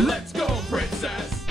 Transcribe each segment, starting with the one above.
Let's go, princess!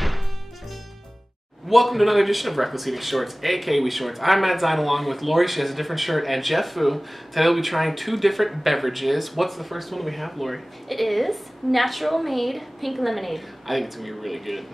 Welcome to another edition of Wreckless Eating Shorts, aka We Shorts. I'm Matt Zion along with Laurie. She has a different shirt, and Jeff Fu. Today we'll be trying two different beverages. What's the first one we have, Laurie? It is natural made pink lemonade, I think it's gonna be really good.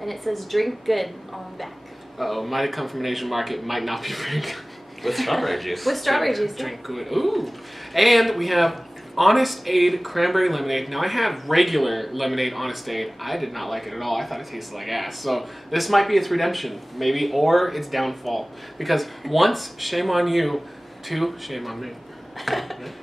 and it says drink good on the back. Uh oh, might have come from an Asian market, might not be very good. With strawberry juice. With strawberry juice. Drink good. Ooh. And we have Honest Ade cranberry lemonade. Now I have regular lemonade Honest Ade. I did not like it at all. I thought it tasted like ass. So this might be its redemption, maybe, or its downfall. Because once, shame on you. Two, shame on me.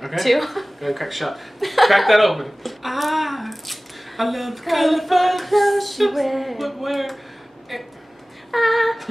Okay. Two. Go ahead crack shot. Crack that open. Ah, I love colorful clothes she wears. footwear. Ah.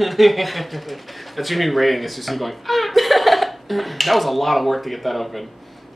That's your new rating. It's just you going. Ah. that was a lot of work to get that open.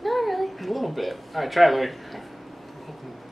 Not really. A little bit. All right, try it, Laurie.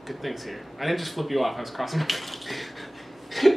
Good things here. I didn't just flip you off. I was crossing my.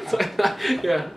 So, yeah.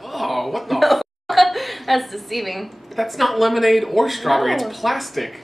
Oh, what the? That's deceiving. That's not lemonade or strawberry. No. It's plastic.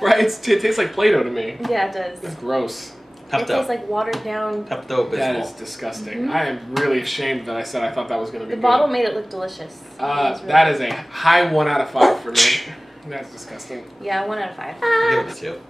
Right? It's, it tastes like Play-Doh to me. Yeah, it does. It's gross. It Pepto. tastes like watered down. Pepto That is Bismol. disgusting. Mhm. I am really ashamed that I said I thought that was going to be The good. bottle made it look delicious. It Uh, was really that is a high one out of five for me. That's disgusting. Yeah, one out of five. Give it a two.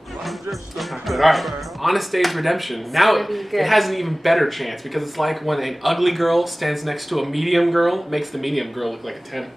Not good. All right. Honest Ade's Redemption. Now gonna be good. it has an even better chance because it's like when an ugly girl stands next to a medium girl, makes the medium girl look like a ten.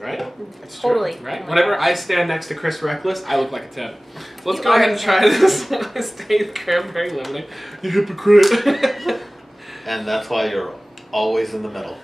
Right? It's true, Totally. right. Oh Whenever. I stand next to Chris Reckless, I look like a ten. So let's You go ahead and are try a this Honest Days cranberry lemonade. You hypocrite. And that's why you're always in the middle.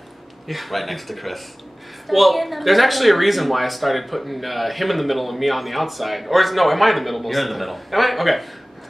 Yeah. Right next to Chris. Stuck well, the there's actually a reason why I started putting uh, him in the middle and me on the outside. Or is no? Am I in the middle? Most You're in the middle. Am I? Okay.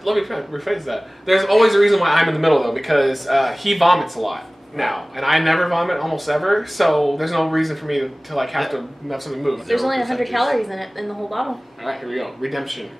Let me try to rephrase that. There's always a reason why I'm in the middle though, because uh, he vomits a lot now, and I never vomit almost ever. So there's no reason for me to, to like have to have something move. There's only 0% 100 calories in it in the whole bottle. All right, here we go. Redemption.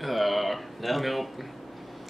Uh, No? Nope.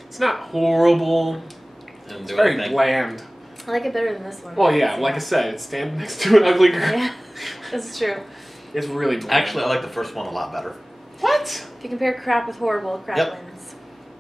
It's not horrible. It's very anything. bland. I like it better than this one. Well, yeah, like I said, it's standing next to an ugly girl. Yeah, that's true. It's really bland. Actually, I like the first one a lot better. what? If you compare crap with horrible, crap Yep. wins.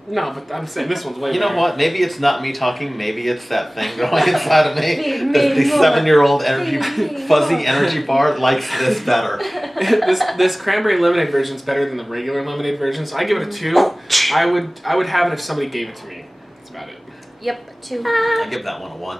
No, but I'm saying this one's way. You know better. what? Maybe it's not me talking. Maybe it's that thing going inside of me. Feed The, the seven-year-old energy, me fuzzy more. energy bar likes this better. this this cranberry lemonade version is better than the regular lemonade version, so I give it a two. I would I would have it if somebody gave it to me. That's about it. Yep, two. I give that one a one.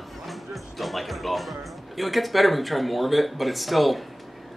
Don't like it at all. You know, it gets better when you try more of it, but it's still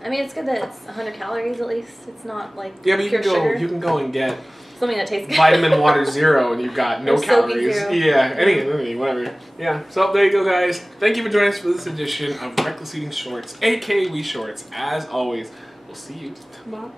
I mean, it's good that it's 100 calories at least. It's not like yeah. But you pure can go sugar. you can go and get Something that tastes good. vitamin water zero, and you've got no calories. Zero. Yeah, any anything, whatever. Yeah. So there you go, guys. Thank you for joining us for this edition of Wreckless Eating Shorts, aka We Shorts. As always, we'll see you tomorrow.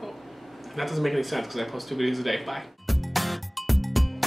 That doesn't make any sense because I post two videos a day. Bye.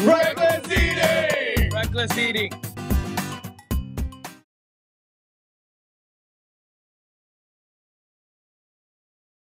Wreckless eating! Wreckless eating!